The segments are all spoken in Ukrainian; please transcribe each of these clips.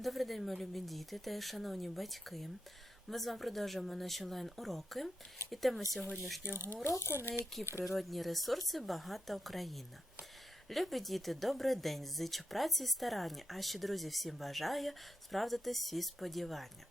Добрий день, мої любі діти та шановні батьки. Ми з вами продовжуємо наші онлайн-уроки. І тема сьогоднішнього уроку на які природні ресурси багата Україна. Любі діти, добрий день! Зичу праці і старання, а ще друзі всім бажаю справдити всі сподівання.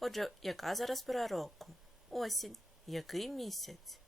Отже, яка зараз пора року? Осінь. Який місяць?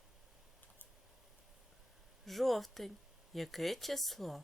Жовтень. Яке число?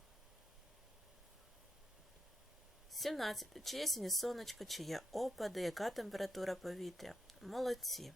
17. Чи є сіні сонечко, чи є опади, яка температура повітря? Молодці.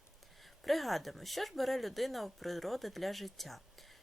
Пригадуємо, що ж бере людина у природи для життя?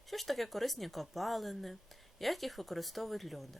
Що ж таке корисні копалини? Як їх використовують люди?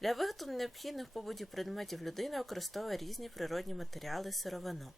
Для виготовлення необхідних побуті предметів людина використовує різні природні матеріали і сировину.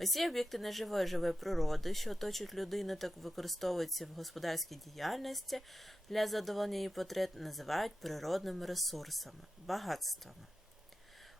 Усі об'єкти неживої живої природи, що оточують людину та використовуються в господарській діяльності для задоволення її потреб, називають природними ресурсами, багатствами.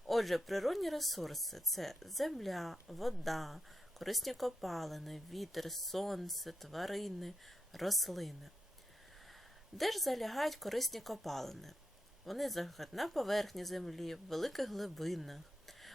Отже, природні ресурси це земля, вода, корисні копалини, вітер, сонце, тварини, рослини. Де ж залягають корисні копалини? Вони залягають на поверхні землі, в великих глибинах.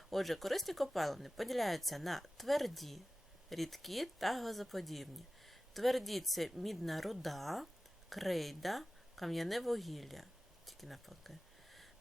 Отже, корисні копалини поділяються на тверді, рідкі та газоподібні. Тверді це мідна руда, крейда, кам'яне вугілля. Тільки навпаки.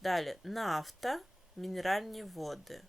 Далі нафта мінеральні води.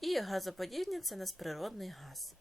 І газоподібні це нас природний газ.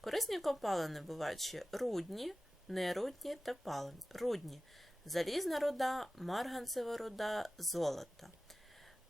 Корисні копалини бувають ще рудні, нерудні та паливні. Рудні залізна руда, марганцева руда, золота,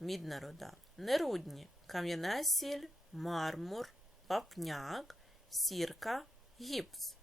мідна руда. Нерудні кам'яна сіль, мармур, папняк, сірка, гіпс.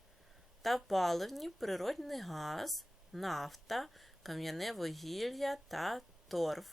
Та паливні природний газ, нафта, кам'яне вугілля та торф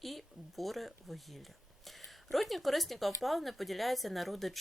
і буре вугілля. Рудні корисні копалини поділяються на руди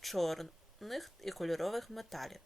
чорних і кольорових металів,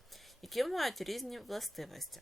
які мають різні властивості.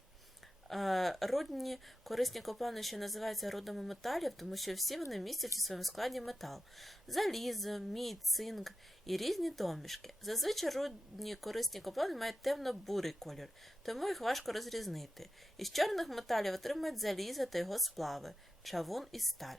Рудні корисні копалини ще називаються рудами металів, тому що всі вони містять у своєму складі метал, залізо, мідь, цинк і різні домішки. Зазвичай рудні корисні копалини мають темно-бурий колір, тому їх важко розрізнити. Із чорних металів отримують залізо та його сплави, чавун і сталь.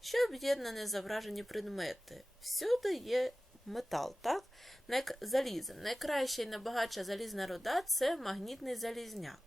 Що об'єднані зображені предмети? Всюди є метал, так? Залізо. Найкраща і найбагатша залізна руда це магнітний залізняк.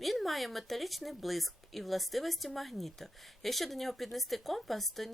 Він має металічний блиск і властивості магніту. Якщо до нього піднести компас, то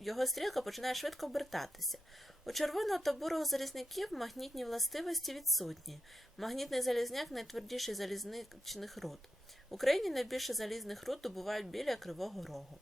його стрілка починає швидко обертатися. У червоного та залізників магнітні властивості відсутні. Магнітний залізняк найтвердіший залізничних руд. В Україні найбільше залізних руд добувають біля Кривого Рогу.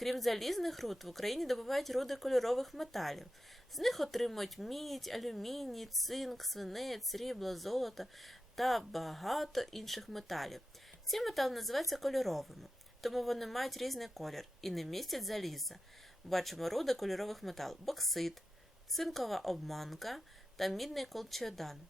Крім залізних руд, в Україні добувають руди кольорових металів. З них отримують мідь, алюміній, цинк, свинець, срібло, золото та багато інших металів. Ці метали називаються кольоровими, тому вони мають різний колір і не містять заліза. Бачимо руди кольорових металів боксит, цинкова обманка та мідний колчедан.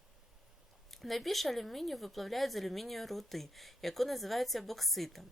Найбільше алюмінію виплавляють з алюмінієвої руди, яку називається бокситом.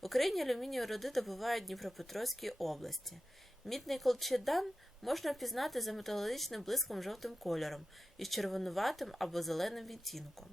В Україні алюмінієві руди добувають в Дніпропетровській області. Мідний колчедан можна впізнати за металогічним блиском жовтим кольором із червонуватим або зеленим відтінком.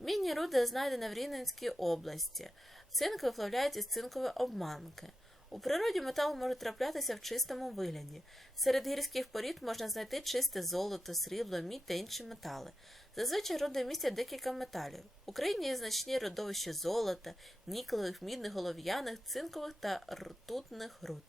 Мідні руди знайдені в Рівненській області. Цинк виплавляють із цинкової обманки. У природі метал може траплятися в чистому вигляді. Серед гірських порід можна знайти чисте золото, срібло, мідь та інші метали. Зазвичай руди містять декілька металів. В Україні є значні родовища золота, нікелевих, мідних, голов'яних, цинкових та ртутних руд.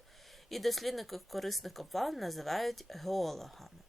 І дослідників корисних копалин називають геологами.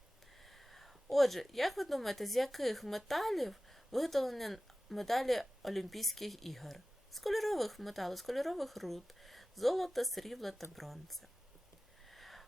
Отже, як ви думаєте, з яких металів виготовлені медалі Олімпійських ігор? З кольорових металів, з кольорових руд, золота, срібла та бронза.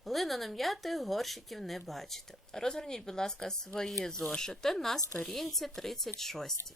Глину нам'яти горщиків не бачите. Розверніть, будь ласка, свої зошити на сторінці 36.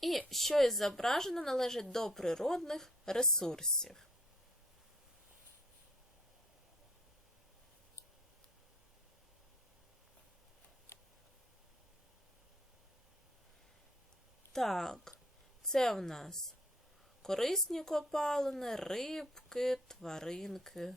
І що із зображено належить до природних ресурсів. Так, це в нас корисні копалини, рибки, тваринки.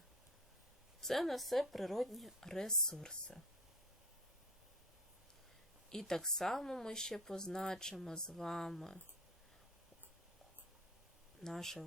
Це на все природні ресурси. І так само ми ще позначимо з вами наші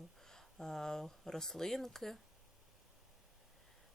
е, рослинки.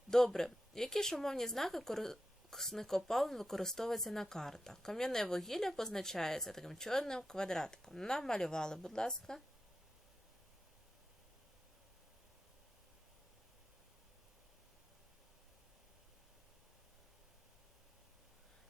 Добре. Які ж умовні знаки корисних копалин використовуються на картах? Кам'яне вугілля позначається таким чорним квадратиком. Намалювали, будь ласка.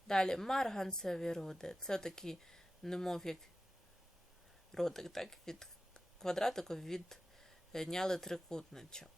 Далі марганцеві руди. Це такі, немов як ротик, так, від квадратику відняли трикутничок.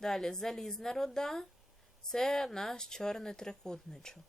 Далі залізна руда це наш чорний трикутничок.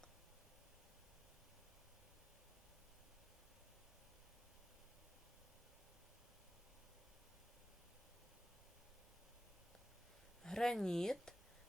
Граніт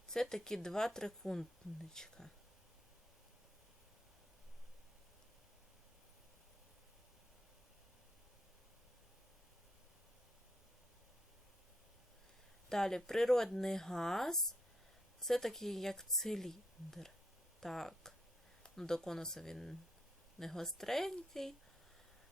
це такі два трикутничка. Далі природний газ це такий як циліндр. Так, до конуса він не гостренький.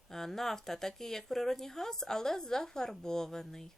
Нафта такий, як природний газ, але зафарбований.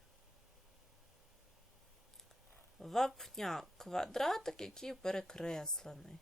Вапня квадратик, який перекреслений.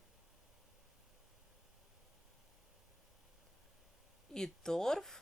І торф,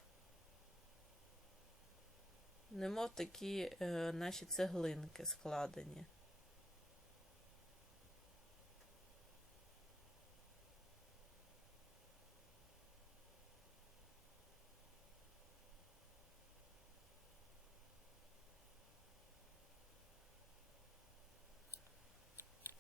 немов такі е, наші цеглинки складені.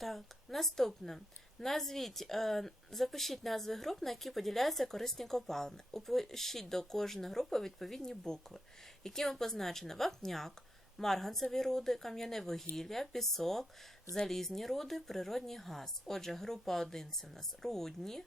Так, наступне. Назвіть, е, запишіть назви груп, на які поділяються корисні копалини. Упишіть до кожної групи відповідні букви, якими позначено вапняк, марганцеві руди, кам'яне вугілля, пісок, залізні руди, природній газ. Отже, група 1 це в нас рудні,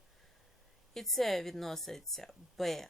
і це відноситься Б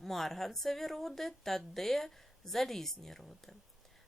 марганцеві руди та Д залізні руди.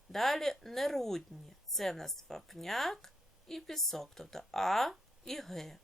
Далі нерудні це в нас вапняк і пісок, тобто А і Г.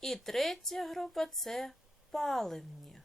І третя група це паливні.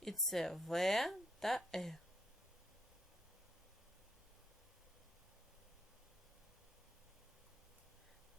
І це В та Е.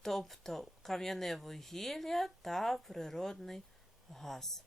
Тобто кам'яне вугілля та природний газ.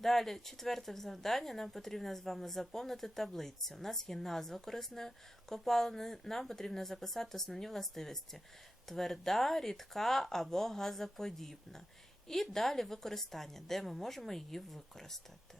Далі, четверте завдання, нам потрібно з вами заповнити таблицю. У нас є назва корисної копалини, нам потрібно записати основні властивості: тверда, рідка або газоподібна. І далі використання, де ми можемо її використати.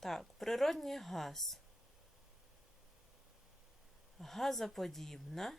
Так, природній газ газоподібна.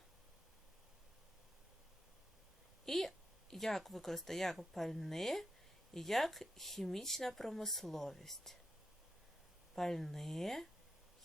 І як використати як пальне, як хімічна промисловість. Пальне,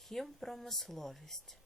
хімпромисловість.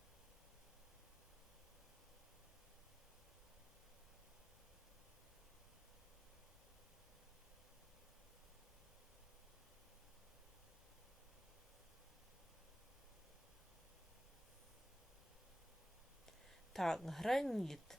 Так, граніт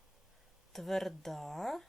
тверда.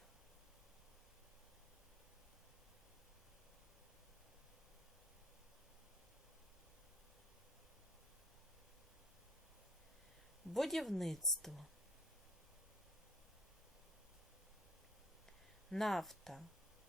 Будівництво. Нафта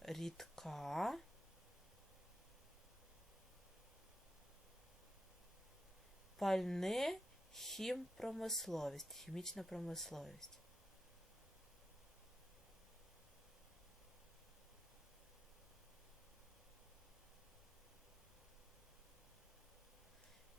рідка. Пальне хімпромисловість, хімічна промисловість.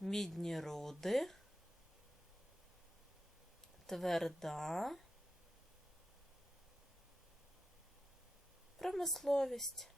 Мідні руди Тверда. Промисловість.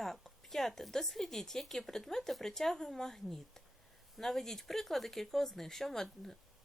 Так, п'яте. Дослідіть, які предмети притягує магніт. Наведіть приклади кількох з них. Що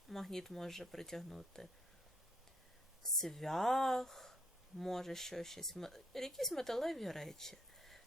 магніт може притягнути? Цвях, може що щось, якісь металеві речі,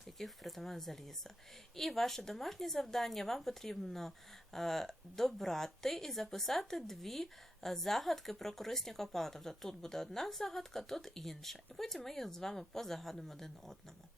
яких притаманне заліза. І ваше домашнє завдання вам потрібно е, добрати і записати дві е, загадки про корисні копалини. Тобто тут буде одна загадка, тут інша. І потім ми їх з вами позагадуємо один одному.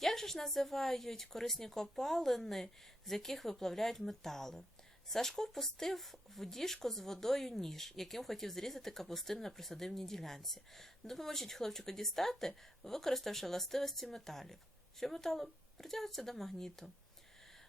Як же ж називають корисні копалини, з яких виплавляють метали? Сашко впустив в діжку з водою ніж, яким хотів зрізати капустину на присадивній ділянці. Допоможіть хлопчику дістати, використавши властивості металів. Що метали притягуються до магніту.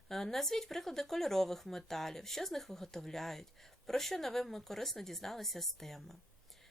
Е, Назвіть приклади кольорових металів, що з них виготовляють, про що нове ми корисно дізналися з теми.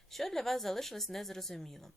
Що для вас залишилось незрозуміло?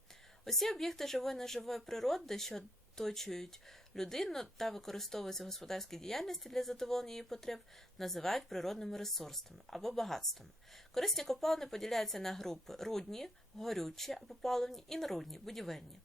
Усі об'єкти живої неживої природи, що оточують людину та використовуються в господарській діяльності для задоволення її потреб, називають природними ресурсами або багатствами. Корисні копалини поділяються на групи рудні, горючі або паливні і нерудні, будівельні.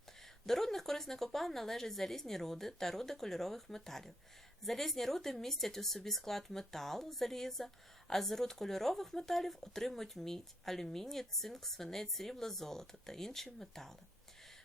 До рудних корисних копалин належать залізні руди та руди кольорових металів. Залізні руди містять у собі склад металу, заліза, а з руд кольорових металів отримують мідь, алюміній, цинк, свинець, срібло, золото та інші метали.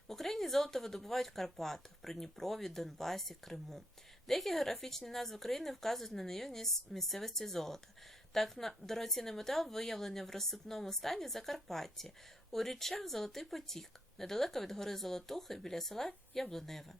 В Україні золото видобувають в Карпатах, Придніпрові, Донбасі, Криму. Деякі географічні назви країни вказують на наявність місцевості золота. Так, на дорогоцінний метал виявлення в розсипному стані Закарпатті, у річчях Золотий потік, недалеко від гори Золотухи біля села Яблуневе.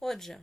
Отже,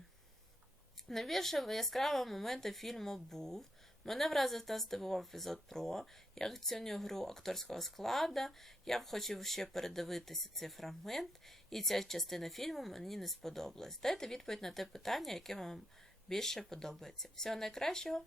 найбільш яскравим моментом фільму був Мене вразив та здивував епізод про як цю гру акторського складу. Я б хотів ще передивитися цей фрагмент, і ця частина фільму мені не сподобалась. Дайте відповідь на те питання, яке вам більше подобається. Всього найкращого